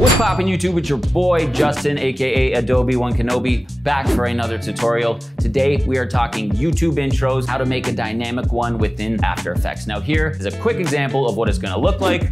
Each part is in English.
What's poppin' YouTube? It's your boy Justin, aka Adobe One Kenobi, back for another tutorial. Today we are talking YouTube intros, how to make a dynamic one within After Effects. Now here is a quick example of what it's gonna look like.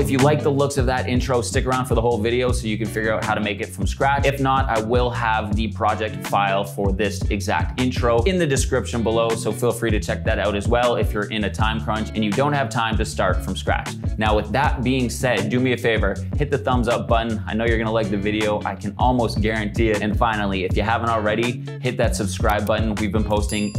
If you like the looks of that intro, stick around for the whole video so you can figure out how to make it from scratch. If not, I will have the project file for this exact intro in the description below, so feel free to check that out as well if you're in a time crunch and you don't have time to start from scratch. Now, with that being said, do me a favor, hit the thumbs up button. I know you're gonna like the video, I can almost guarantee it. And finally, if you haven't already, hit that subscribe button. We've been posting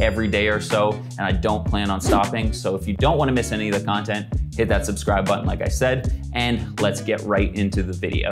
every day or so, and I don't plan on stopping. So if you don't wanna miss any of the content, hit that subscribe button like I said, and let's get right into the video.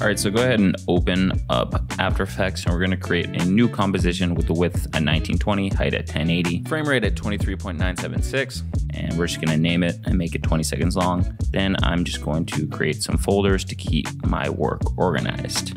All right, so go ahead and open up After Effects and we're gonna create a new composition with the width at 1920, height at 1080, frame rate at 23.976, and we're just gonna name it and make it 20 seconds long. Then I'm just going to create some folders to keep my work organized.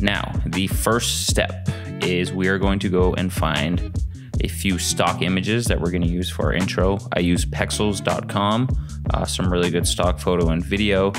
Now, the first step is we are going to go and find a few stock images that we're going to use for our intro. I use pexels.com, uh, some really good stock photo and video.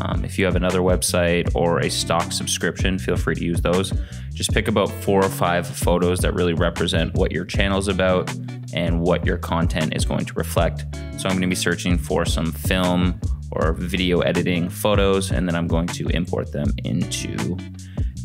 Um, if you have another website or a stock subscription, feel free to use those. Just pick about four or five photos that really represent what your channel's about and what your content is going to reflect. So I'm going to be searching for some film or video editing photos, and then I'm going to import them into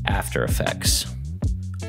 After Effects.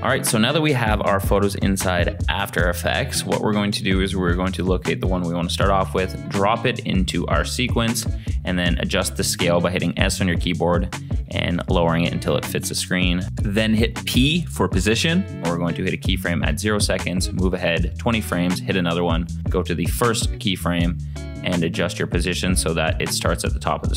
All right, so now that we have our photos inside After Effects, what we're going to do is we're going to locate the one we want to start off with, drop it into our sequence, and then adjust the scale by hitting S on your keyboard and lowering it until it fits the screen. Then hit P for position. We're going to hit a keyframe at zero seconds, move ahead 20 frames, hit another one, go to the first keyframe, and adjust your position so that it starts at the top of the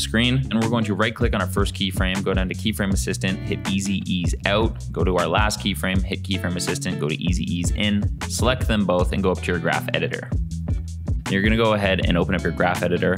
screen. And we're going to right click on our first keyframe, go down to keyframe assistant, hit easy ease out, go to our last keyframe, hit keyframe assistant, go to easy ease in, select them both and go up to your graph editor. You're gonna go ahead and open up your graph editor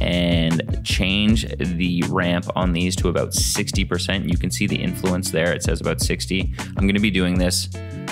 and change the ramp on these to about 60%. You can see the influence there. It says about 60. I'm gonna be doing this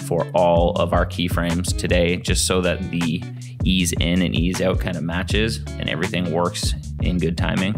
for all of our keyframes today, just so that the ease in and ease out kind of matches and everything works in good timing.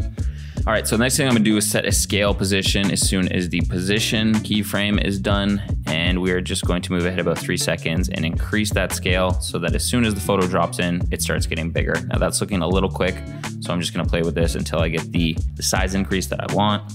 All right, so the next thing I'm gonna do is set a scale position as soon as the position keyframe is done. And we're just going to move ahead about three seconds and increase that scale so that as soon as the photo drops in, it starts getting bigger. Now that's looking a little quick, so I'm just gonna play with this until I get the, the size increase that I want.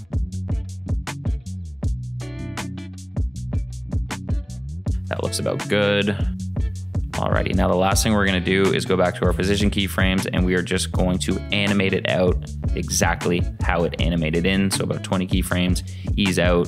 That looks about good. Alrighty, now the last thing we're gonna do is go back to our position keyframes and we are just going to animate it out exactly how it animated in. So about 20 keyframes, ease out,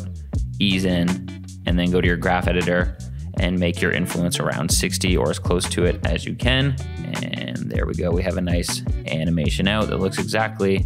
ease in, and then go to your graph editor and make your influence around 60 or as close to it as you can. And there we go, we have a nice animation out that looks exactly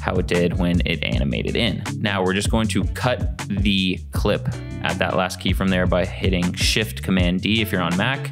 how it did when it animated in. Now we're just going to cut the clip at that last keyframe there by hitting Shift Command D if you're on Mac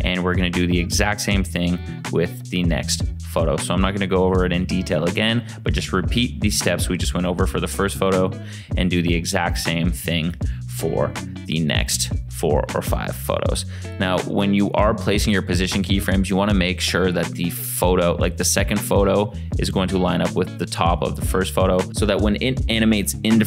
and we're gonna do the exact same thing with the next photo. So I'm not gonna go over it in detail again, but just repeat these steps we just went over for the first photo and do the exact same thing for the next four or five photos. Now, when you are placing your position keyframes, you wanna make sure that the photo, like the second photo, is going to line up with the top of the first photo so that when it animates into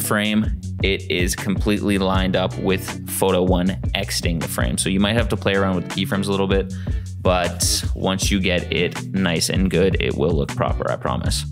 frame, it is completely lined up with photo one exiting the frame. So you might have to play around with keyframes a little bit, but once you get it nice and good, it will look proper, I promise.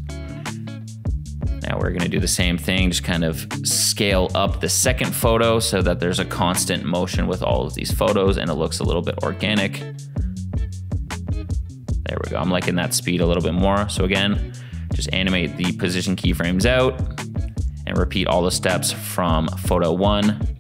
Now we're gonna do the same thing, just kind of scale up the second photo so that there's a constant motion with all of these photos and it looks a little bit organic. There we go, I'm liking that speed a little bit more. So again, just animate the position keyframes out and repeat all the steps from photo one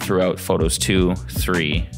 throughout photos two, three,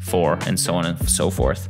four, and so on and so forth.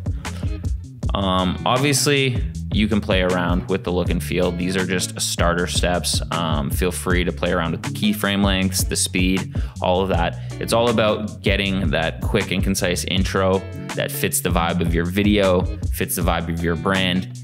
Um, obviously, you can play around with the look and feel. These are just starter steps. Um, feel free to play around with the keyframe lengths, the speed, all of that. It's all about getting that quick and concise intro that fits the vibe of your video, fits the vibe of your brand,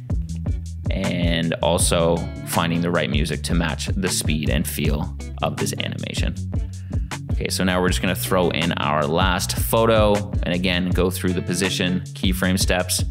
and also finding the right music to match the speed and feel of this animation. Okay, so now we're just gonna throw in our last photo and again, go through the position keyframe steps,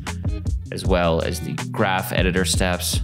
as well as the graph editor steps,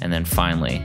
and then finally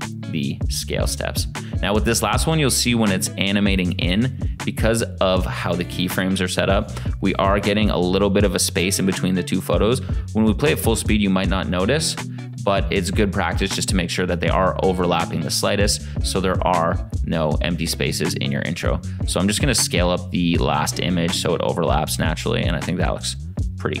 the scale steps. Now with this last one, you'll see when it's animating in, because of how the keyframes are set up, we are getting a little bit of a space in between the two photos. When we play at full speed, you might not notice, but it's good practice just to make sure that they are overlapping the slightest so there are no empty spaces in your intro. So I'm just gonna scale up the last image so it overlaps naturally and I think that looks pretty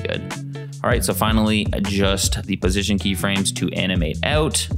good. All right, so finally adjust the position keyframes to animate out.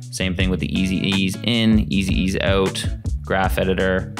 Same thing with the easy ease in, easy ease out, graph editor,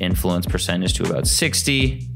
influence percentage to about 60.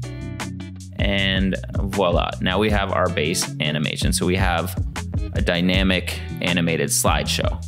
And voila, now we have our base animation. So we have a dynamic animated slideshow.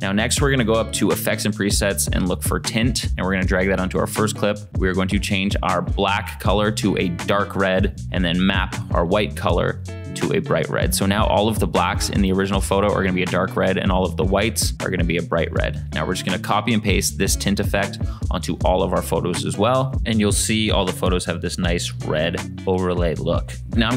Now next we're gonna go up to effects and presets and look for tint and we're gonna drag that onto our first clip. We're going to change our black color to a dark red and then map our white color to a bright red. So now all of the blacks in the original photo are gonna be a dark red and all of the whites are gonna be a bright red. Now we're just gonna copy and paste this tint effect onto all of our photos as well. And you'll see all the photos have this nice red overlay look. Now I'm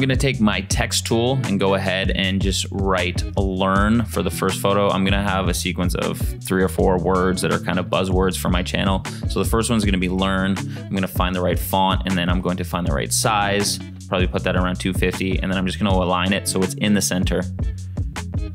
gonna take my text tool and go ahead and just write learn for the first photo. I'm gonna have a sequence of three or four words that are kind of buzzwords for my channel. So the first one's gonna be learn. I'm gonna find the right font and then I'm going to find the right size probably put that around 250 and then I'm just gonna align it so it's in the center.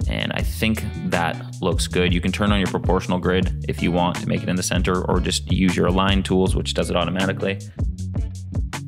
And I think that looks good. You can turn on your proportional grid if you want to make it in the center or just use your align tools, which does it automatically.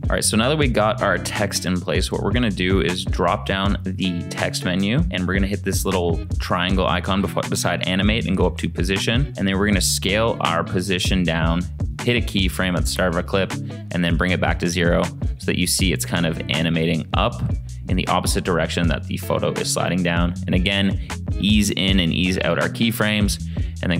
All right, so now that we got our text in place, what we're gonna do is drop down the text menu and we're gonna hit this little triangle icon beside animate and go up to position. And then we're gonna scale our position down hit a keyframe at the start of our clip, and then bring it back to zero so that you see it's kind of animating up in the opposite direction that the photo is sliding down. And again, ease in and ease out our keyframes, and then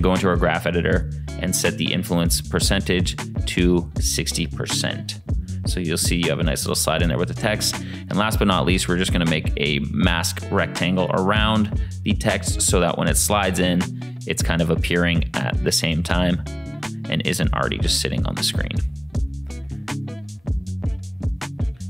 go into our graph editor and set the influence percentage to 60%. So you'll see you have a nice little slide in there with the text. And last but not least, we're just gonna make a mask rectangle around the text so that when it slides in, it's kind of appearing at the same time and isn't already just sitting on the screen.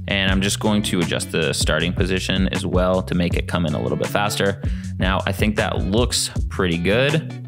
And I'm just going to adjust the starting position as well to make it come in a little bit faster. Now, I think that looks pretty good.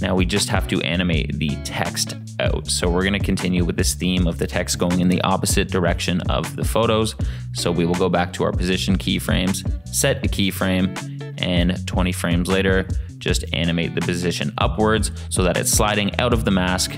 Now we just have to animate the text out. So we're gonna continue with this theme of the text going in the opposite direction of the photos. So we will go back to our position keyframes, set a keyframe, and 20 frames later, just animate the position upwards so that it's sliding out of the mask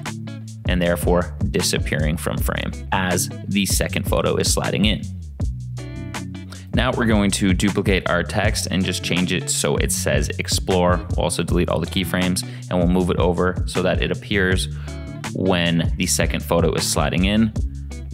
and therefore disappearing from frame as the second photo is sliding in. Now we're going to duplicate our text and just change it so it says explore. We'll also delete all the keyframes and we'll move it over so that it appears when the second photo is sliding in.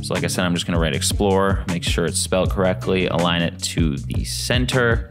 So like I said, I'm just gonna write explore, make sure it's spelled correctly, align it to the center.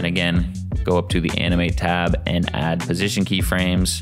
And again, go up to the animate tab and add position keyframes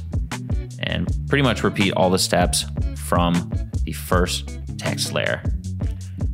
and pretty much repeat all the steps from the first text layer.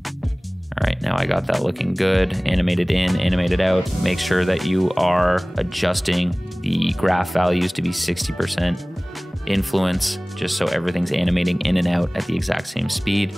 All right, now I got that looking good. Animated in, animated out. Make sure that you are adjusting the graph values to be 60% influence, just so everything's animating in and out at the exact same speed.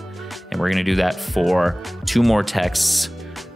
And we're gonna do that for two more texts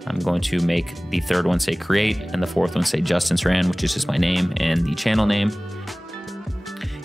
I'm going to make the third one say create and the fourth one say Justin Serran, which is just my name and the channel name.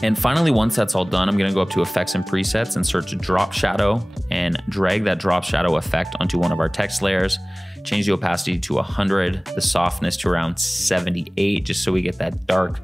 And finally, once that's all done, I'm gonna go up to effects and presets and search drop shadow and drag that drop shadow effect onto one of our text layers. Change the opacity to 100, the softness to around 78, just so we get that dark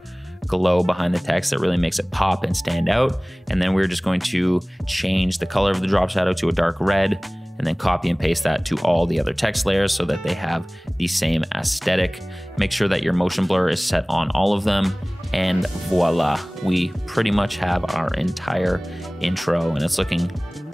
glow behind the text that really makes it pop and stand out. And then we're just going to change the color of the drop shadow to a dark red and then copy and paste that to all the other text layers so that they have the same aesthetic. Make sure that your motion blur is set on all of them and voila, we pretty much have our entire intro and it's looking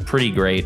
pretty great.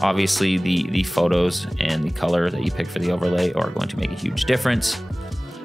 Obviously the, the photos and the color that you pick for the overlay are going to make a huge difference.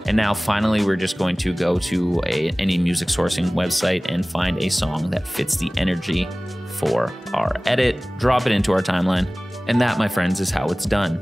And now finally, we're just going to go to a, any music sourcing website and find a song that fits the energy for our edit, drop it into our timeline, and that, my friends, is how it's done.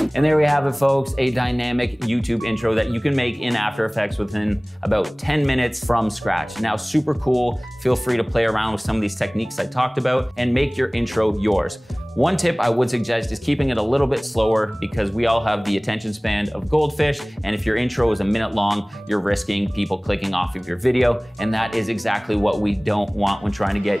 And there we have it, folks, a dynamic YouTube intro that you can make in After Effects within about 10 minutes from scratch. Now, super cool. Feel free to play around with some of these techniques I talked about and make your intro yours. One tip I would suggest is keeping it a little bit slower because we all have the attention span of goldfish. And if your intro is a minute long, you're risking people clicking off of your video. And that is exactly what we don't want when trying to get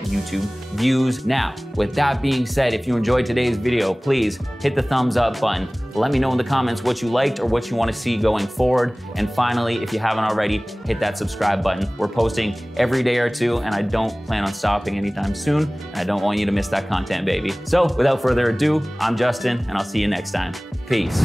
YouTube views. Now, with that being said, if you enjoyed today's video, please hit the thumbs up button. Let me know in the comments what you liked or what you want to see going forward. And finally, if you haven't already, hit that subscribe button. We're posting every day or two, and I don't plan on stopping anytime soon. And I don't want you to miss that content, baby. So without further ado, I'm Justin, and I'll see you next time. Peace.